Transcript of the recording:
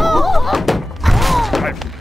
哦哦